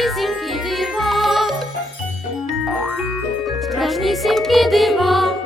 страшнісінькі дива. Страшнісінькі дива.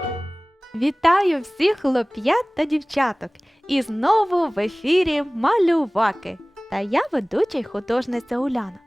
Вітаю всіх хлоп'ят та дівчаток! І знову в ефірі Малюваки. Та я ведуча й художниця Уляна.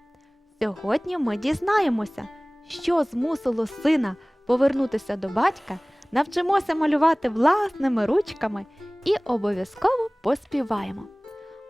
Сьогодні ми дізнаємося, що змусило сина повернутися до батька, навчимося малювати власними ручками і обов'язково поспіваємо.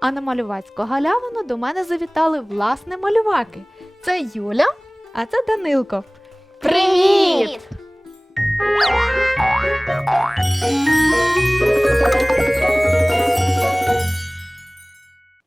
А на малювацьку галявину до мене завітали власне малюваки. Це Юля, а це Данилко. Привіт!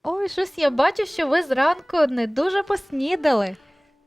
Ой, щось я бачу, що ви зранку не дуже поснідали.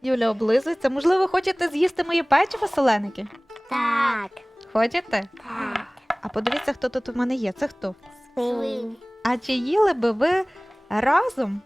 Юля облизується. Можливо, хочете з'їсти мої печиво соленики? Так. Хочете? Так. А подивіться, хто тут у мене є. Це хто? Свинь. А чи їли би ви разом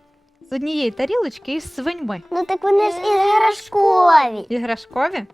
з однієї тарілочки із свиньми? Ну так вони ж іграшкові. Іграшкові?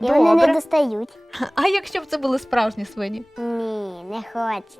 І вони не Добре. достають. А якщо б це були справжні свині? Ні, не хочеться.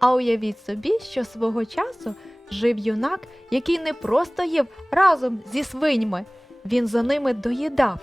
А уявіть собі, що свого часу жив юнак, який не просто їв разом зі свиньми, він за ними доїдав.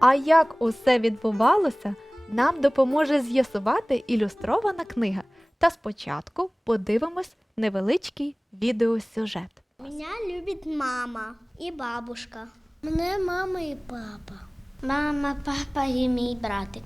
А як усе відбувалося, нам допоможе з'ясувати ілюстрована книга. Та спочатку подивимось невеличкий відеосюжет. Меня любит мама и бабушка. Мене мама і папа. Мама, папа і мій братик.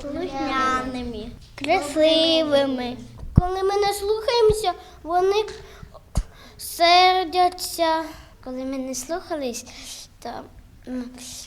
Слухняними, красивими. Коли ми не слухаємося, вони сердяться. Коли ми не слухались, то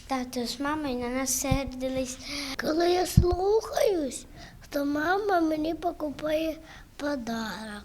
тато з мамою на нас сердились. Коли я слухаюсь, то мама мені покупає подарок.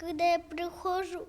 Коли я приходжу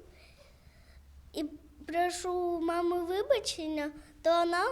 і прошу мами вибачення, то вона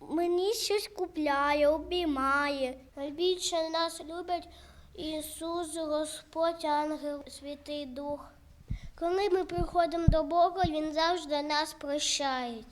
мені щось купляє, обіймає. Найбільше нас любить Ісус, Господь, Ангел, Святий Дух. Коли ми приходимо до Бога, Він завжди нас прощає.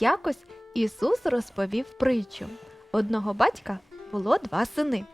Якось Ісус розповів притчу. Одного батька було два сини.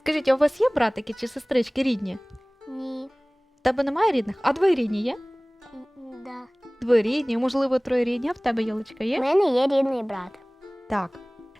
Скажіть, а у вас є братики чи сестрички рідні? Ні. В тебе немає рідних, а двоюрідні є? Да. Двоюрідні, можливо, троюрідні, а в тебе Ялочка У мене є рідний брат. Так.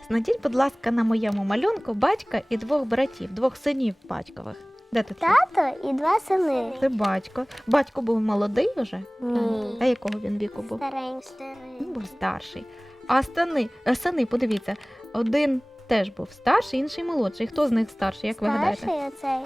Знайдіть, будь ласка, на моєму малюнку батька і двох братів, двох синів батькових. Де ти це? Тато і два сини. Це батько. Батько був молодий вже. Ні. А якого він віку був? Старенький. Він був старший. А стани, е, сини, подивіться, один теж був старший, інший молодший. Хто з них старший, як ви гадаєте? Старший оцей.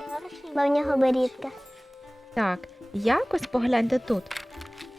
Бо в нього борідка. Так, якось погляньте тут.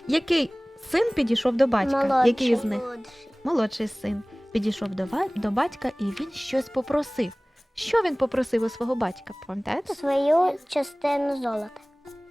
Який син підійшов до батька? Молодший. Який з них? Молодший син підійшов до, ва- до батька і він щось попросив. Що він попросив у свого батька? Пам'ятаєте? Свою частину золота.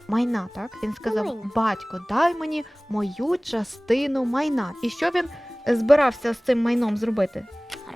Майна, так? Він сказав: Майна. Батько, дай мені мою частину майна. І що він е, збирався з цим майном зробити?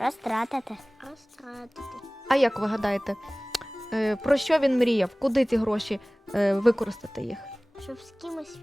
Розтратити. А як ви гадаєте, е, про що він мріяв? Куди ці гроші е, використати їх? Щоб з кимось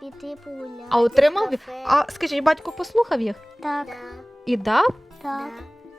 піти погуляти. А отримав? він? А скажіть, батько послухав їх Так, і дав? так.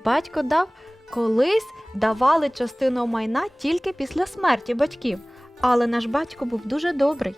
Батько дав колись давали частину майна тільки після смерті батьків. Але наш батько був дуже добрий.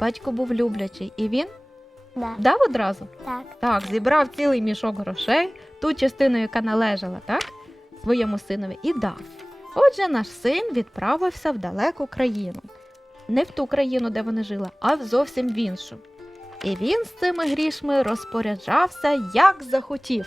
Батько був люблячий, і він Да. дав одразу. Так. Так, зібрав цілий мішок грошей, ту частину, яка належала, так, своєму синові, і дав. Отже, наш син відправився в далеку країну. Не в ту країну, де вони жили, а в зовсім в іншу. І він з цими грішми розпоряджався, як захотів.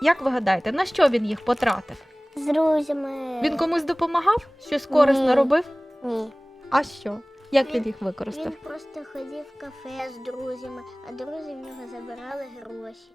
Як ви гадаєте, на що він їх потратив? З друзями. Він комусь допомагав? Щось корисне Ні. робив? Ні. А що? Як він їх використав? Він просто ходив в кафе з друзями, а друзі в нього забирали гроші.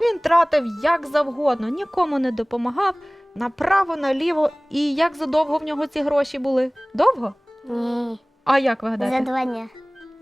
Він тратив як завгодно, нікому не допомагав, направо, наліво. І як задовго в нього ці гроші були? Довго? Ні. А як ви За гадаєте? два дня.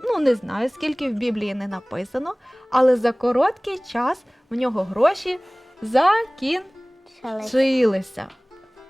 Ну, не знаю, скільки в Біблії не написано, але за короткий час в нього гроші. Закінчилися.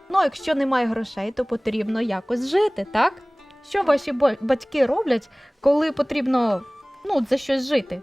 Ну, якщо немає грошей, то потрібно якось жити, так? Що ваші батьки роблять, коли потрібно ну, за щось жити?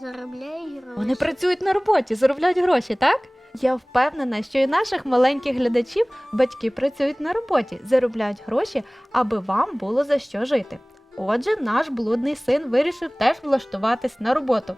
Заробляє гроші. Вони працюють на роботі, заробляють гроші, так? Я впевнена, що і наших маленьких глядачів батьки працюють на роботі, заробляють гроші, аби вам було за що жити. Отже, наш блудний син вирішив теж влаштуватись на роботу.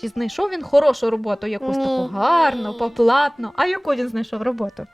Чи знайшов він хорошу роботу, якусь Ні. таку гарну, поплатну? А яку він знайшов роботу?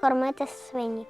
Кормити свині.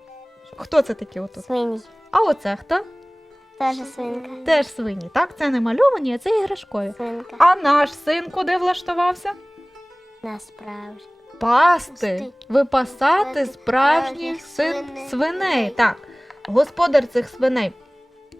Хто це такі отут? Свині. А оце хто? Теж свинка. Теж свині, так? Це не мальовані, а це іграшкові. Свинка. А наш син куди влаштувався? Насправді. Пасти, випасати справжніх син свиней. Так, господар цих свиней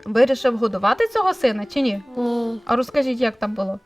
вирішив годувати цього сина чи ні? Ні. А розкажіть, як там було?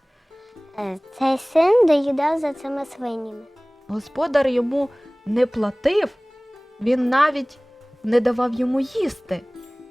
Е, Цей син доїдав за цими свинями. Господар йому не платив, він навіть не давав йому їсти.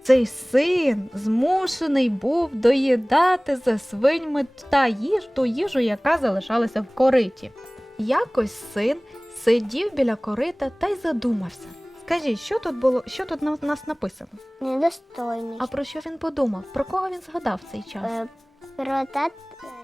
Цей син змушений був доїдати за свиньми та їж, ту їжу, яка залишалася в кориті. Якось син сидів біля корита та й задумався. Скажіть, що тут було, що тут на нас написано? Недостойний. А про що він подумав? Про кого він згадав цей час? Е, Про тат,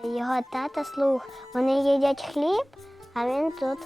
його тата слух. Вони їдять хліб, а він тут.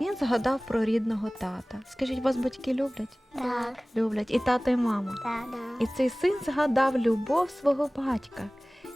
Він згадав про рідного тата. Скажіть, вас батьки люблять? Так. Люблять і тата, і мама. Так. І цей син згадав любов свого батька.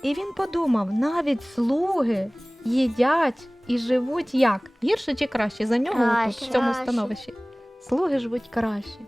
І він подумав, навіть слуги їдять і живуть як? Гірше чи краще за нього тут, Краще. в цьому становищі? Слуги живуть краще.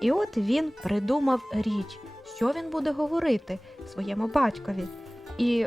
І от він придумав річ, що він буде говорити своєму батькові. І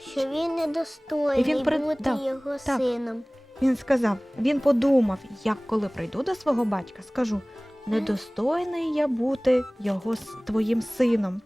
Що він недостойний Він при- бути да, його так. сином. він сказав: він подумав, як коли прийду до свого батька, скажу: недостойний я бути його твоїм сином.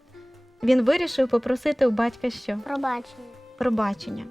Він вирішив попросити у батька що? Пробачення. Пробачення.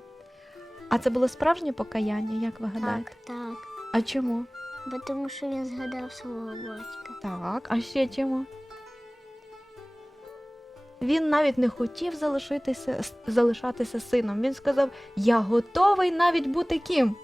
А це було справжнє покаяння, як ви гадаєте? Так, так. А чому? Бо тому що він згадав свого батька. Так, а ще чому? Він навіть не хотів залишитися, залишатися сином. Він сказав: Я готовий навіть бути ким?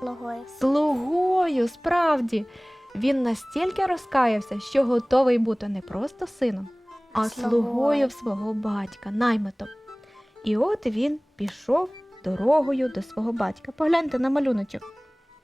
Слугою. Слугою, справді. Він настільки розкаявся, що готовий бути не просто сином, а Слугою. слугою в свого батька, наймитом. І от він пішов дорогою до свого батька. Погляньте на малюночок.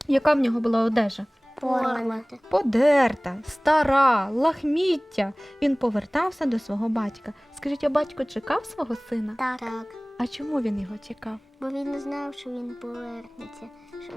Яка в нього була одежа? Порвати. Подерта, стара, лахміття. Він повертався до свого батька. Скажіть, а батько чекав свого сина? Так. так. А чому він його чекав? Бо він не знав, що він повернеться.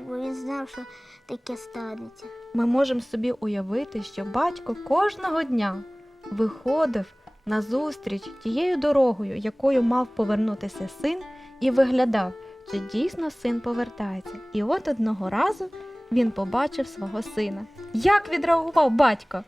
Бо він знав, що таке станеться. Ми можемо собі уявити, що батько кожного дня виходив на зустріч тією дорогою, якою мав повернутися син, і виглядав, чи дійсно син повертається. І от одного разу він побачив свого сина. Як відреагував батько?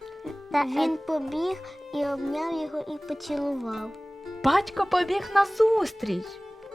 Він побіг і обняв його і поцілував. Батько побіг на зустріч,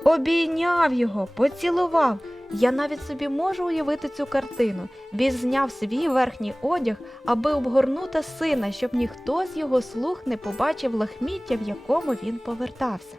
обійняв його, поцілував. Я навіть собі можу уявити цю картину. Він зняв свій верхній одяг, аби обгорнути сина, щоб ніхто з його слуг не побачив лахміття, в якому він повертався.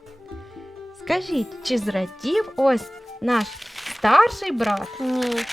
Скажіть, чи зрадів ось наш старший брат, Ні.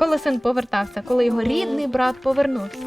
Коли син повертався, коли його рідний брат повернувся?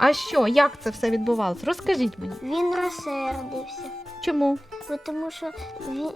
А що, як це все відбувалось? Розкажіть мені. Він розсердився. Чому? Бо тому що він,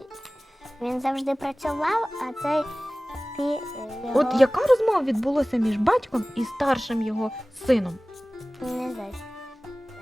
він завжди працював, а цей пі, його... От яка розмова відбулася між батьком і старшим його сином? Не знаю.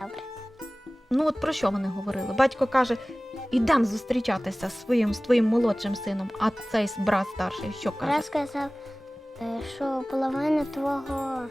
Добре. Ну от про що вони говорили? Батько каже: ідемо зустрічатися з своїм з твоїм молодшим сином, а цей брат старший що каже? Раз сказав, що половина твого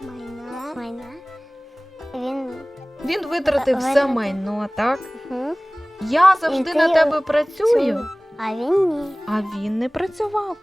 майна, майна він Він витратив все Витратив. майно, так? угу. Я завжди на тебе працюю, а він ні. а він не працював.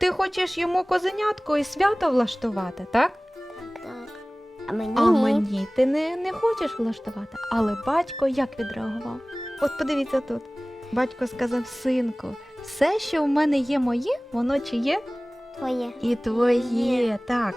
Ти хочеш йому козенятко і свято влаштувати? Так, так. А мені А ні. мені ти не, не хочеш влаштувати. Але батько як відреагував? От подивіться тут. Батько сказав: синку, Все, що в мене є моє, воно чи є? Твоє. І твоє, так.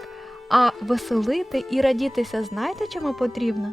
А веселити і радітися знаєте, чому потрібно?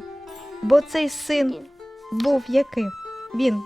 Бо цей син був який? Він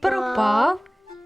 пропав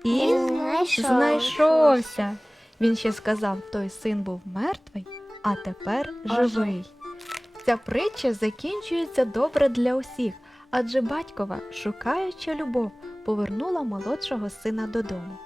і І знайшов. знайшовся. Він ще сказав: той син був мертвий, а тепер живий. Ця притча закінчується добре для усіх, адже батькова, шукаючи любов, повернула молодшого сина додому.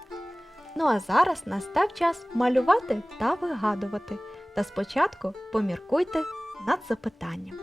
Ну а зараз настав час малювати та вигадувати. Та спочатку поміркуйте над запитанням.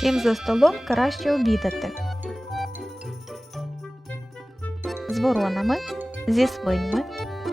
Ким за столом краще обідати? З воронами, зі свиньми,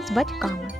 з батьками.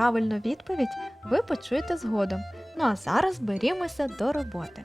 Правильну відповідь ви почуєте згодом. Ну а зараз берімося до роботи.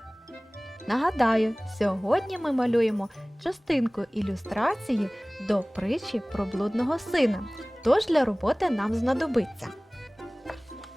Нагадаю, сьогодні ми малюємо частинку ілюстрації до притчі про блудного сина. Тож для роботи нам знадобиться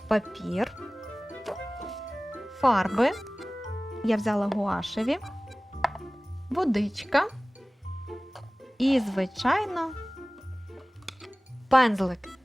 папір, фарби. Я взяла гуашеві, водичка і, звичайно, пензлик.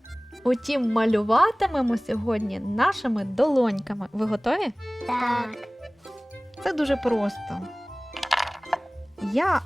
Утім, малюватимемо сьогодні нашими долоньками. Ви готові? Так. Це дуже просто. Я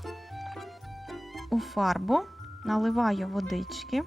у фарбу наливаю водички.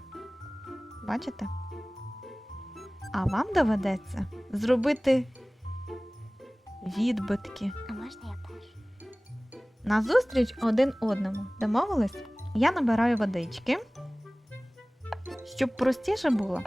Бачите? А вам доведеться зробити відбитки. А можна я перша? Назустріч один одному. Домовились? Я набираю водички. Щоб простіше було,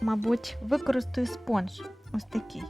мабуть, використаю спонж. Ось такий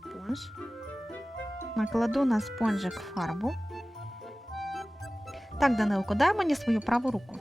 спонж. Накладу на спонжик фарбу. Так, Данилко, дай мені свою праву руку.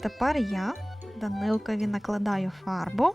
Тепер я Данилкові накладаю фарбу.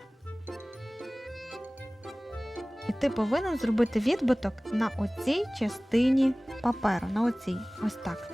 І ти повинен зробити відбиток на оцій частині паперу. На оцій. Ось так.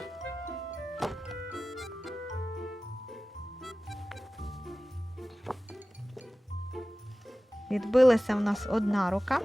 Відбилася в нас одна рука.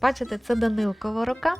Бачите, це Данилкова рука.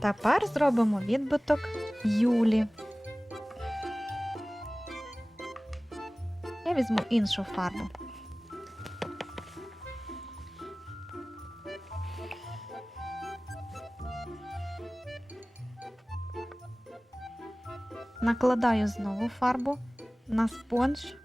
Тепер зробимо відбиток Юлі. Я візьму іншу фарбу. Накладаю знову фарбу на спонж.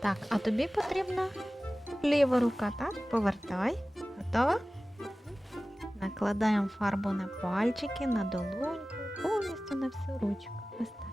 Так, а тобі потрібна ліва рука, так? Повертай. Готова? Накладаємо фарбу на пальчики, на долоньку, повністю на всю ручку. Ось так.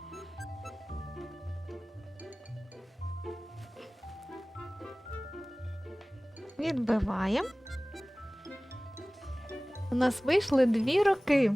Відбиваємо. Нас вийшли дві руки.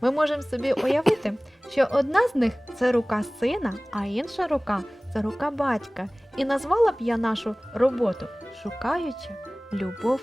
Ми можемо собі уявити, що одна з них це рука сина, а інша рука це рука батька. І назвала б я нашу роботу шукаючи любов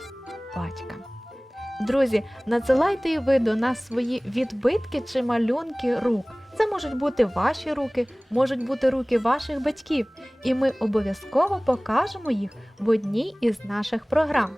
батька. Друзі, надсилайте і ви до нас свої відбитки чи малюнки рук. Це можуть бути ваші руки, можуть бути руки ваших батьків, і ми обов'язково покажемо їх в одній із наших програм.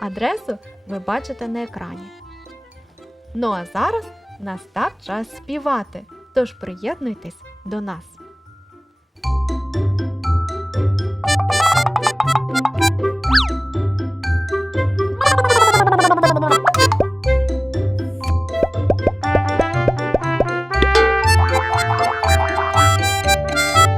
Адресу ви бачите на екрані. Ну а зараз настав час співати, тож приєднуйтесь до нас.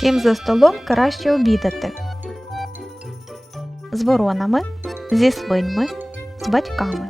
Ким за столом краще обідати? З воронами, зі свиньми, з батьками.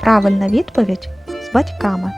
Правильна відповідь з батьками.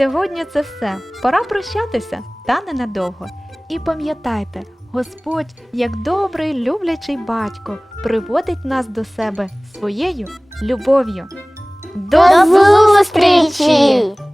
Сьогодні це все. Пора прощатися, та ненадовго. І пам'ятайте, Господь, як добрий люблячий батько, приводить нас до себе своєю любов'ю. До зустрічі!